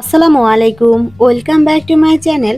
আসসালামু আলাইকুম, welcome back to my channel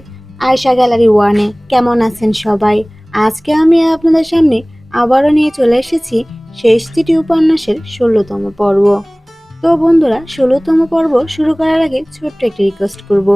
Ayesha gallery ওয়ানে। কেমন আছেন সবাই? আজকে আমি আপনাদের সামনে আবারও নিয়ে চলে এসেছি শেষ চিঠি উপন্যাসের ষোলোতম পর্ব। তো বন্ধুরা, ষোলোতম পর্ব শুরু করার আগে ছোট্ট একটি রিকোয়েস্ট করব।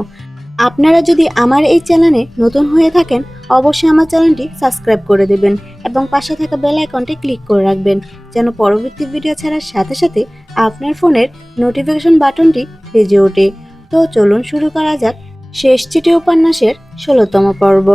আপনারা যদি আমার এই চ্যানেলে নতুন হয়ে থাকেন, অবশ্যই আমার চ্যানেলটি সাবস্ক্রাইব করে দেবেন এবং পাশে থাকা বেল আইকনটি ক্লিক করে রাখবেন, যেন পরবর্তী ভিডিও ছাড়ার সাথে সাথে আপনার ফোনের নোটিফিকেশন বাটনটি বেজে ওঠে। তো চলুন শুরু করা যাক শেষ চিঠি উপন্যাসের ষোলোতম পর্ব।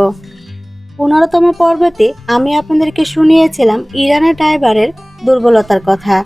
পনেরোতম পর্বতে আমি আপনাদেরকে শুনিয়েছিলাম ইরানের ড্রাইভারের দুর্বলতার কথা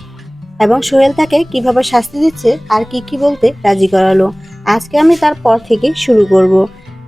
এবং সোহেল তাকে কীভাবে শাস্তি দিচ্ছে আর কি কি বলতে রাজি করালো। আজকে আমি তার পর থেকে শুরু করব।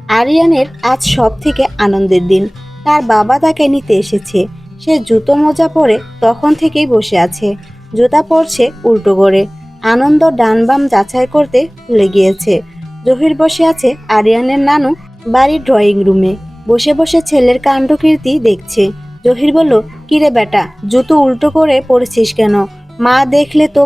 আরিয়ানের আজ সব থেকে আনন্দের দিন। তার বাবা তাকে নিতে এসেছে। সে জুতো মোজা পরে তখন থেকেই বসে আছে। জুতা পরছে উল্টো করে। আনন্দ ডান বাম যাচাই করতে ভুলে গিয়েছে। জহির বসে আছে আরিয়ানের নানু বাড়ির ড্রয়িং রুমে বসে বসে ছেলের কাণ্ডকীর্তি দেখছে। জহির বলল, কিরে বেটা, জুতো উল্টো করে পড়েছিস কেন? মা দেখলে তো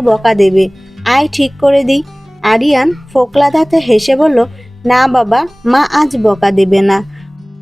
বকা দেবে। আয় ঠিক করে দিই। আরিয়ান ফোকলা দাঁতে হেসে বলল, না বাবা, মা আজ বকা দেবে না।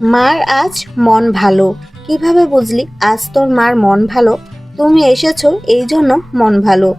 মার আজ মন ভালো। কীভাবে বুঝলি, আজ তোর মার মন ভালো? তুমি এসেছ, এই জন্য মন ভালো।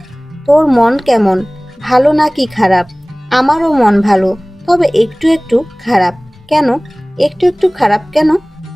তোর মন কেমন? ভালো নাকি খারাপ? আমারও মন ভালো, তবে একটু একটু খারাপ। কেন? একটু একটু খারাপ কেন?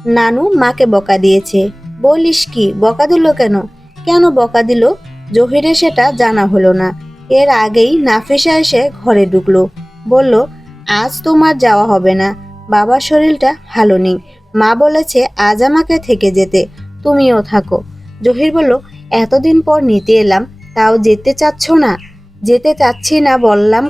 নানু মাকে বকা দিয়েছে। বলিস কি, বকা দিল কেন? কেন বকা দিল? জহিরে সেটা জানা হলো না। এর আগেই নাফিসা এসে ঘরে ঢুকলো। বলল, আজ তোমার যাওয়া হবে না। বাবার শরীরটা ভালো নেই। মা বলেছে আজ আমাকে থেকে যেতে। তুমিও থাকো। জহির বলল, এতদিন পর নিতে এলাম। তাও যেতে চাচ্ছ না? যেতে চাচ্ছি না বললাম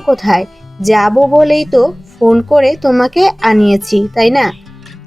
কোথায়? যাব বলেই তো ফোন করে তোমাকে আনিয়েছি, তাই না?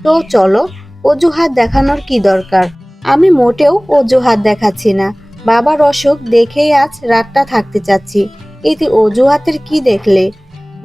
তো চলো, অজুহাত দেখানোর কি দরকার? আমি মোটেও অজুহাত দেখাচ্ছি না। বাবার অসুখ দেখেই আজ রাতটা থাকতে চাচ্ছি। এতে অজুহাতের কি দেখলে?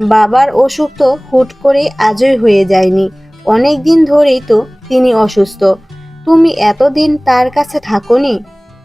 বাবার অসুখ তো হুট করে আজই হয়ে যায়নি। অনেক দিন ধরেই তো তিনি অসুস্থ। তুমি এতদিন তার কাছে থাকোনি?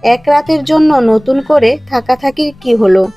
এক রাতের জন্য নতুন করে থাকাথাকির কি হলো?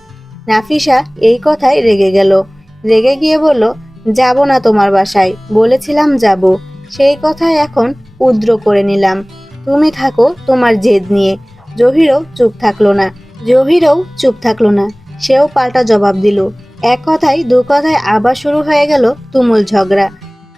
নাফিসা এই কথায় রেগে গেল। রেগে গিয়ে বলল, যাব না তোমার বাসায়। বলেছিলাম যাব। সেই কথায় এখন উদ্র করে নিলাম। তুমি থাকো তোমার জেদ নিয়ে। জহিরও চুপ থাকল না। জহিরও চুপ থাকল না। সেও পাল্টা জবাব দিল। এক কথায়, দু কথায় আবার শুরু হয়ে গেল তুমুল ঝগড়া।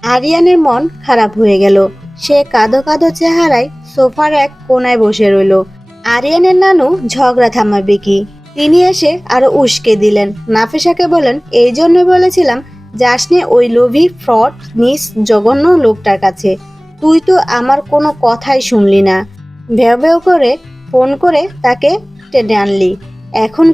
আরিয়ানের মন খারাপ হয়ে গেল। সে কাঁদো কাঁদো চেহারায় সোফার এক কোনায় বসে রইল। আরিয়ানের নানু ঝগড়া থামাবে কি? তিনি এসে আরও উস্কে দিলেন। নাফিসাকে বলেন, এই জন্য বলেছিলাম যাসনি ওই লোভী ফ্রড নিস জঘন্য লোকটার কাছে। তুই তো আমার কোনো কথাই শুনলি না ভেউ ভেউ করে ফোন করে তাকে টেনে আনলি। এখন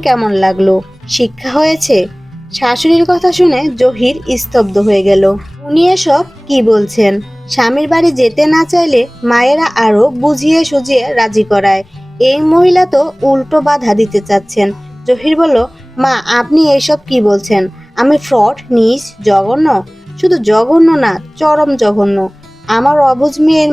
কেমন লাগল? শিক্ষা হয়েছে? শাশুড়ির কথা শুনে জহির স্তব্ধ হয়ে গেল। উনি এসব কি বলছেন? স্বামীর বাড়ি যেতে না চাইলে মায়েরা আরও বুঝিয়ে সুঝিয়ে রাজি করায়। এই মহিলা তো উল্টো বাধা দিতে চাচ্ছেন। জহির বলল, মা, আপনি এইসব কি বলছেন? আমি ফ্রড, নিজ, জঘন্য? শুধু জঘন্য না, চরম জঘন্য। আমার অবুজ মেয়ের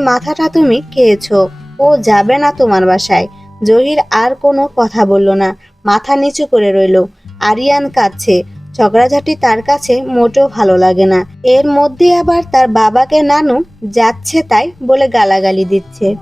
মাথাটা তুমি খেয়েছো। ও যাবে না তোমার বাসায়। জহির আর কোনো কথা বলল না, মাথা নিচু করে রইল। আরিয়ান কাঁদছে। ঝগড়াঝাটি তার কাছে মোটেও ভালো লাগে না। এর মধ্যে আবার তার বাবাকে নানু যাচ্ছে তাই বলে গালাগালি দিচ্ছে।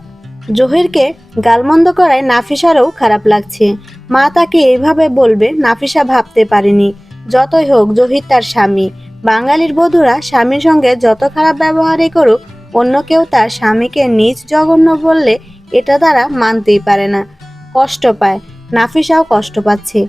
জহিরকে গালমন্দ করায় নাফিসারও খারাপ লাগছে। মা তাকে এভাবে বলবে, নাফিসা ভাবতে পারেনি। যতই হোক, জহির তার স্বামী। বাঙালির বধূরা স্বামীর সঙ্গে যত খারাপ ব্যবহারই করুক, অন্য কেউ তার স্বামীকে নিজ জঘন্য বললে এটা তারা মানতেই পারে না। কষ্ট পায়। নাফিসাও কষ্ট পাচ্ছে।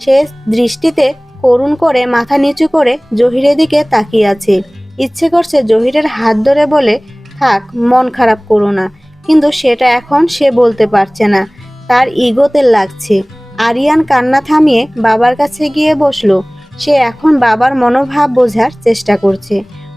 সে দৃষ্টিতে করুণ করে মাথা নিচু করে জহিরের দিকে তাকিয়ে আছে। ইচ্ছে করছে জহিরের হাত ধরে বলে, থাক, মন খারাপ করো না। কিন্তু সেটা এখন সে বলতে পারছে না। তার ইগোতে লাগছে। আরিয়ান কান্না থামিয়ে বাবার কাছে গিয়ে বসল। সে এখন বাবার মনোভাব বোঝার চেষ্টা করছে।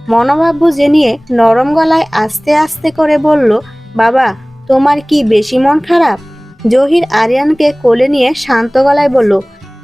মনোভাব বুঝে নিয়ে নরম গলায় আস্তে আস্তে করে বলল, বাবা, তোমার কি বেশি মন খারাপ? জহির আরিয়ানকে কোলে নিয়ে শান্ত গলায় বলল,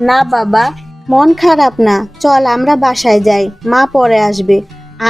না বাবা, মন খারাপ না। চল আমরা বাসায় যাই। মা পরে আসবে।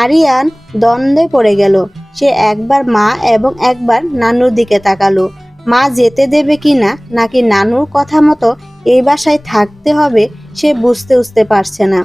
আরিয়ান দ্বন্দ্বে পড়ে গেল। সে একবার মা এবং একবার নানুর দিকে তাকালো। মা যেতে দেবে কি না, নাকি নানুর কথা মতো এই বাসায় থাকতে হবে, সে বুঝতে বুঝতে পারছে না।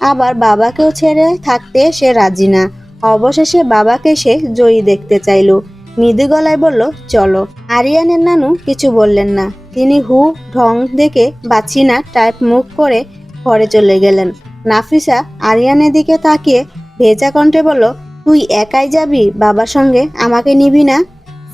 আবার বাবাকেও ছেড়ে থাকতে সে রাজি না। অবশেষে বাবাকে সে জয়ী দেখতে চাইলো। মৃদু গলায় বলল, চলো। আরিয়ানের নানু কিছু বললেন না। তিনি হু ঢং দেখে বাঁচি না টাইপ মুখ করে ঘরে চলে গেলেন। নাফিসা আরিয়ানের দিকে তাকিয়ে ভেজা কণ্ঠে বলল, তুই একাই যাবি বাবার সঙ্গে? আমাকে নিবি না?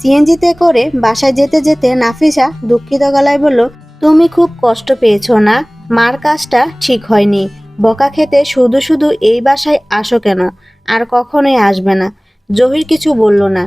সিএনজিতে করে বাসায় যেতে যেতে নাফিসা দুঃখিত গলায় বলল, তুমি খুব কষ্ট পেয়েছ না? মার কাজটা ঠিক হয়নি। বকা খেতে শুধু শুধু এই বাসায় আসো কেন? আর কখনোই আসবে না। জহির কিছু বলল না।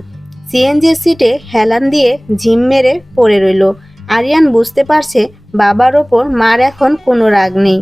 সিএনজির সিটে হেলান দিয়ে ঝিম মেরে পড়ে রইল। আরিয়ান বুঝতে পারছে বাবার ওপর মার এখন কোনো রাগ নেই।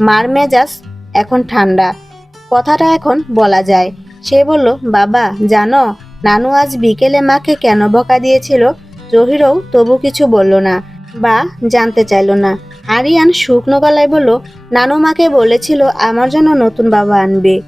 মার মেজাজ এখন ঠান্ডা। কথাটা এখন বলা যায়। সে বলল, বাবা, জানো, নানু আজ বিকেলে মাকে কেন বকা দিয়েছিল? জহিরও তবু কিছু বলল না বা জানতে চাইলো না। আরিয়ান শুকনো গলায় বলল, নানু মাকে বলেছিল আমার জন্য নতুন বাবা আনবে।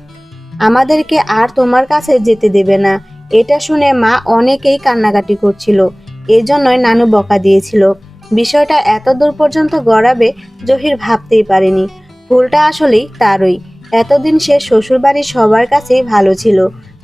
আমাদেরকে আর তোমার কাছে যেতে দেবে না। এটা শুনে মা অনেকেই কান্নাকাটি করছিল। এজন্যই নানু বকা দিয়েছিল। বিষয়টা এত দূর পর্যন্ত গড়াবে জহির ভাবতেই পারেনি। ভুলটা আসলেই তারই। এতদিন সে শ্বশুরবাড়ির সবার কাছেই ভালো ছিল।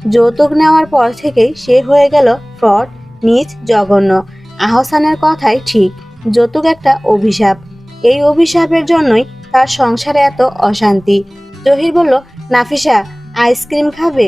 যৌতুক নেওয়ার পর থেকেই সে হয়ে গেল ফ্রড, নিজ, জঘন্য। আহসানের কথাই ঠিক, যৌতুক একটা অভিশাপ। এই অভিশাপের জন্যই তার সংসারে এত অশান্তি। জহির বলল, নাফিসা, আইসক্রিম খাবে?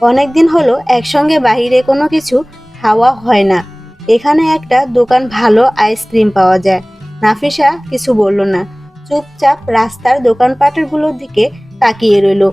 অনেকদিন হলো একসঙ্গে বাইরে কোনো কিছু খাওয়া হয় না। এখানে একটা দোকান ভালো আইসক্রিম পাওয়া যায়। নাফিসা কিছু বলল না। চুপচাপ রাস্তার দোকানপাটেরগুলোর দিকে তাকিয়ে রইল।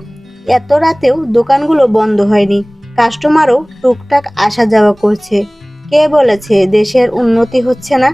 এত রাতেও দোকানগুলো বন্ধ হয়নি। কাস্টমারও টুকটাক আসা যাওয়া করছে। কে বলেছে দেশের উন্নতি হচ্ছে না?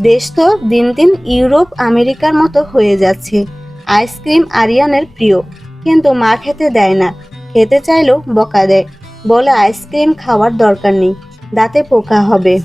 দেশ তো দিন দিন ইউরোপ, আমেরিকার মতো হয়ে যাচ্ছে। আইসক্রিম আরিয়ানের প্রিয়, কিন্তু মা খেতে দেয় না। খেতে চাইলেও বকা দেয়। বলে আইসক্রিম খাওয়ার দরকার নেই। দাঁতে পোকা হবে।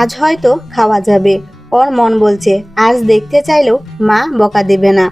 আজ হয়তো খাওয়া যাবে, ওর মন বলছে। আজ দেখতে চাইলেও মা বকা দেবে না।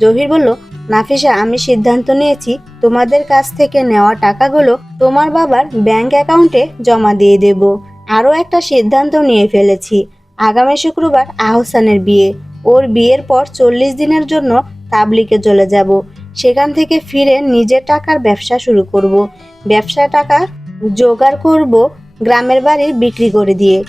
জহির বলল নাফিসা, আমি সিদ্ধান্ত নিয়েছি তোমাদের কাছ থেকে নেওয়া টাকাগুলো তোমার বাবার ব্যাংক অ্যাকাউন্টে জমা দিয়ে দেব। আরও একটা সিদ্ধান্ত নিয়ে ফেলেছি। আগামী শুক্রবার আহসানের বিয়ে। ওর বিয়ের পর চল্লিশ দিনের জন্য তাবলিকে চলে যাব। সেখান থেকে ফিরে নিজের টাকার ব্যবসা শুরু করব। ব্যবসা টাকা জোগাড় করব গ্রামের বাড়ি বিক্রি করে দিয়ে।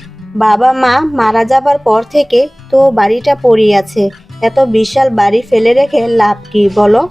বাবা মা মারা যাবার পর থেকে তো বাড়িটা পড়ে আছে। এত বিশাল বাড়ি ফেলে রেখে লাভ কি, বলো?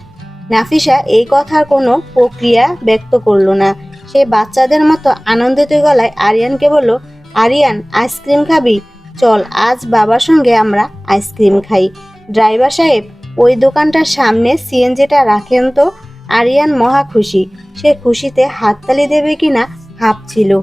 নাফিসা এই কথার কোনো প্রক্রিয়া ব্যক্ত করল না। সে বাচ্চাদের মতো আনন্দিত গলায় আরিয়ানকে বলল, আরিয়ান, আইসক্রিম খাবি? চল, আজ বাবার সঙ্গে আমরা আইসক্রিম খাই। ড্রাইভার সাহেব, ওই দোকানটার সামনে সিএনজিটা রাখেন তো? আরিয়ান মহা খুশি। সে খুশিতে হাততালি দেবে কিনা ভাবছিল।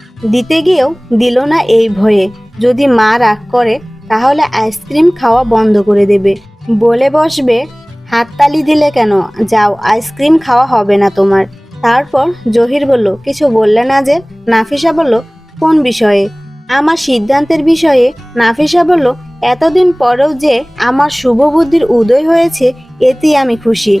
দিতে গিয়েও দিল না এই ভয়ে। যদি মা রাগ করে তাহলে আইসক্রিম খাওয়া বন্ধ করে দেবে। বলে বসবে, হাততালি দিলে কেন? যাও, আইসক্রিম খাওয়া হবে না তোমার। তারপর জহির বলল, কিছু বললে না যে? নাফিসা বলল, কোন বিষয়ে? আমার সিদ্ধান্তের বিষয়ে নাফিসা বলল, এতদিন পরেও যে আমার শুভ বুদ্ধির উদয় হয়েছে, এতেই আমি খুশি।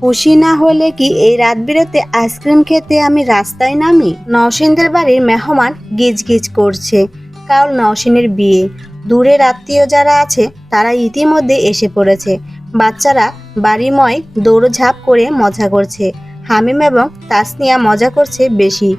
খুশি না হলে কি এই রাত বিরেতে আইসক্রিম খেতে আমি রাস্তায় নামি? নওশিনদের বাড়ির মেহমান গিজ গিজ করছে। কাল নওশিনের বিয়ে। দূরের আত্মীয় যারা আছে, তারা ইতিমধ্যে এসে পড়েছে। বাচ্চারা বাড়িময় দৌড়ঝাঁপ করে মজা করছে। হামিম এবং তাসনিয়া মজা করছে বেশি।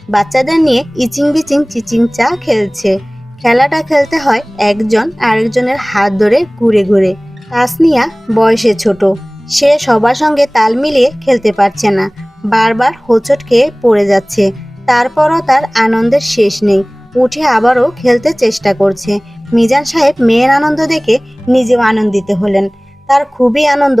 বাচ্চাদের নিয়ে ইচিং বিচিং চিচিং চা খেলছে। খেলাটা খেলতে হয় একজন আরেকজনের হাত ধরে ঘুরে ঘুরে। তাসনিয়া বয়সে ছোট। সে সবার সঙ্গে তাল মিলিয়ে খেলতে পারছে না। বারবার হোঁচট খেয়ে পড়ে যাচ্ছে। তারপরও তার আনন্দের শেষ নেই। উঠে আবারও খেলতে চেষ্টা করছে। মিজান সাহেব মেয়ের আনন্দ দেখে নিজেও আনন্দিত হলেন। তার খুবই আনন্দ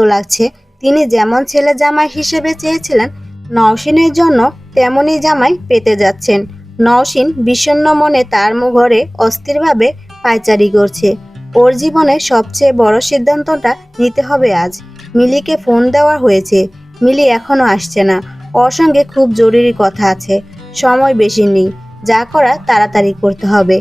লাগছে। তিনি যেমন ছেলে জামাই হিসেবে চেয়েছিলেন, নওশিনের জন্য তেমনই জামাই পেতে যাচ্ছেন। নওশিন বিষণ্ণ মনে তার ঘরে অস্থিরভাবে পায়চারি করছে। ওর জীবনে সবচেয়ে বড় সিদ্ধান্তটা নিতে হবে আজ। মিলিকে ফোন দেওয়া হয়েছে। মিলি এখনও আসছে না। ওর সঙ্গে খুব জরুরি কথা আছে। সময় বেশি নেই। যা করা তাড়াতাড়ি করতে হবে।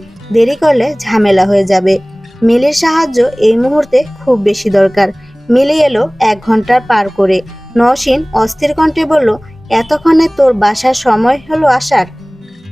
দেরি করলে ঝামেলা হয়ে যাবে। মিলির সাহায্য এই মুহূর্তে খুব বেশি দরকার। মিলি এলো এক ঘণ্টার পার করে। নসীন অস্থির কণ্ঠে বলল, এতক্ষণে তোর বাসার সময় হলো আসার।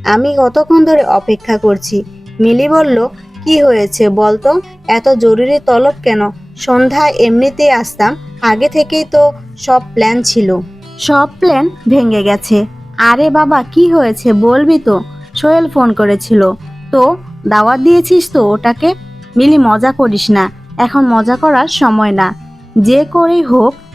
আমি কতক্ষণ ধরে অপেক্ষা করছি? মিলি বলল, কি হয়েছে বলতো? এত জরুরি তলব কেন? সন্ধ্যায় এমনিতেই আসতাম। আগে থেকেই তো সব প্ল্যান ছিল। সব প্ল্যান ভেঙে গেছে। আরে বাবা, কি হয়েছে বলবি তো? সোহেল ফোন করেছিল। তো দাওয়াত দিয়েছিস তো ওটাকে? মিলি, মজা করিস না। এখন মজা করার সময় না। যে করেই হোক,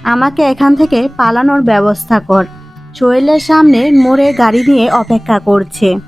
আমাকে এখান থেকে পালানোর ব্যবস্থা কর। সোহেলের সামনে মোড়ে গাড়ি নিয়ে অপেক্ষা করছে।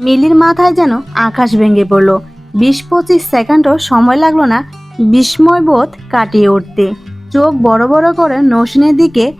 মিলির মাথায় যেন আকাশ ভেঙে পড়ল। বিশ পঁচিশ সেকেন্ডও সময় লাগল না বিস্ময়বোধ কাটিয়ে উঠতে। চোখ বড় বড় করে নৌসিনের দিকে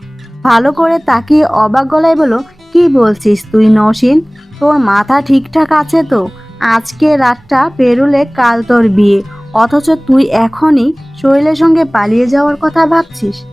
ভালো করে তাকিয়ে অবাক গলায় বলো কি বলছিস তুই নৌসিন? তোর মাথা ঠিকঠাক আছে তো? আজকে রাতটা পেরুলে কাল তোর বিয়ে। অথচ তুই এখনই সোহেলের সঙ্গে পালিয়ে যাওয়ার কথা ভাবছিস।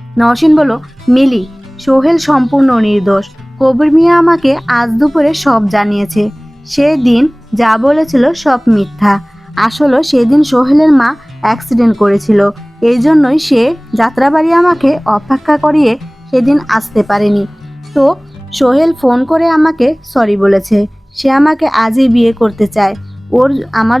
নওশিন বলো মিলি, সোহেল সম্পূর্ণ নির্দোষ। কবির মিয়া আমাকে আজ দুপুরে সব জানিয়েছে। সেদিন যা বলেছিল সব মিথ্যা। আসলে সেদিন সোহেলের মা অ্যাক্সিডেন্ট করেছিল। এই জন্যই সে যাত্রাবাড়ি আমাকে অপেক্ষা করিয়ে সেদিন আসতে পারেনি। তো সোহেল ফোন করে আমাকে সরি বলেছে। সে আমাকে আজই বিয়ে করতে চায়। ওর আমার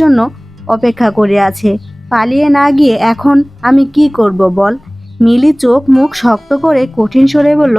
জন্য অপেক্ষা করে আছে। পালিয়ে না গিয়ে এখন আমি কি করব বল? মিলি চোখ মুখ শক্ত করে কঠিন স্বরে বলল,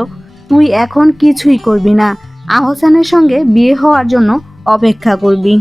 তুই এখন কিছুই করবি না। আহসানের সঙ্গে বিয়ে হওয়ার জন্য অপেক্ষা করবি।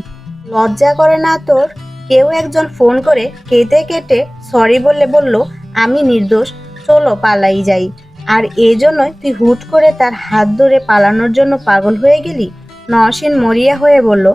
লজ্জা করে না তোর? কেউ একজন ফোন করে কেটে কেটে সরি বললে বলল, আমি নির্দোষ, চলো পালাই যাই। আর এই জন্যই তুই হুট করে তার হাত ধরে পালানোর জন্য পাগল হয়ে গেলি? নসীন মরিয়া হয়ে বলল,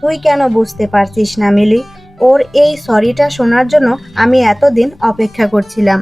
তুই কেন বুঝতে পারছিস না মিলি? ওর এই সরিটা শোনার জন্য আমি এতদিন অপেক্ষা করছিলাম।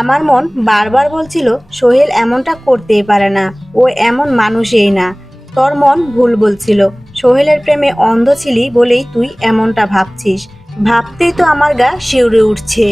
আমার মন বারবার বলছিল, সোহেল এমনটা করতেই পারে না, ও এমন মানুষই না। তোর মন ভুল বলছিল, সোহেলের প্রেমে অন্ধ ছিলি বলেই তুই এমনটা ভাবছিস। ভাবতেই তো আমার গা শিউরে উঠছে।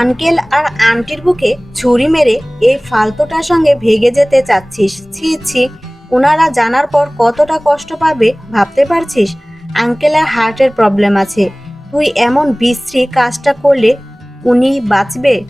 আঙ্কেল আর আন্টির বুকে ছুরি মেরে এই ফালতুটার সঙ্গে ভেগে যেতে চাচ্ছিস। ছি ছি। ওনারা জানার পর কতটা কষ্ট পাবে ভাবতে পারছিস? আঙ্কেলের হার্টের প্রবলেম আছে। তুই এমন বিশ্রী কাজটা করলে উনি বাঁচবে?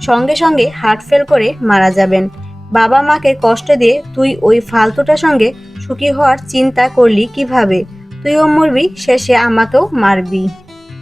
সঙ্গে সঙ্গে হার্ট ফেল করে মারা যাবেন। বাবা মাকে কষ্ট দিয়ে তুই ওই ফালতুটার সঙ্গে সুখী হওয়ার চিন্তা করলি কীভাবে? তুইও মরবি, শেষে আমাকেও মারবি।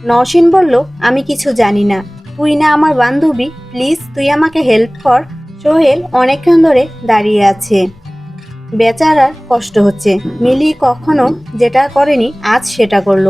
নসীন বলল, আমি কিছু জানি না। তুই না আমার বান্ধবী, প্লিজ তুই আমাকে হেল্প কর। সোহেল অনেকক্ষণ ধরে দাঁড়িয়ে আছে। বেচারার কষ্ট হচ্ছে। মিলি কখনো যেটা করেনি, আজ সেটা করল।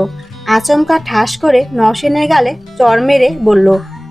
আচমকা ঠাস করে নসীনের গালে চর মেরে বলল,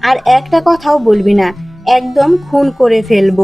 আর একটা কথাও বলবি না, একদম খুন করে ফেলব।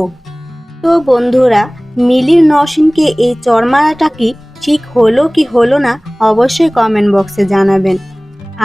তো বন্ধুরা, মিলির নসীনকে এই চরমারাটা কি ঠিক হলো কি হলো না অবশ্যই কমেন্ট বক্সে জানাবেন।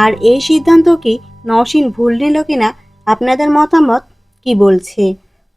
আর এই সিদ্ধান্ত কি নসীন ভুল নিল কিনা, আপনাদের মতামত কি বলছে?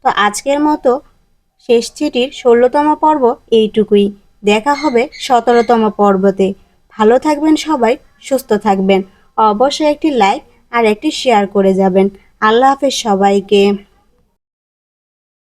তো আজকের মতো শেষ চিঠির ষোলোতম পর্ব এইটুকুই। দেখা হবে সতেরোতম পর্বতে। ভালো থাকবেন সবাই, সুস্থ থাকবেন। অবশ্যই একটি লাইক আর একটি শেয়ার করে যাবেন। আল্লাহ হাফেজ সবাইকে।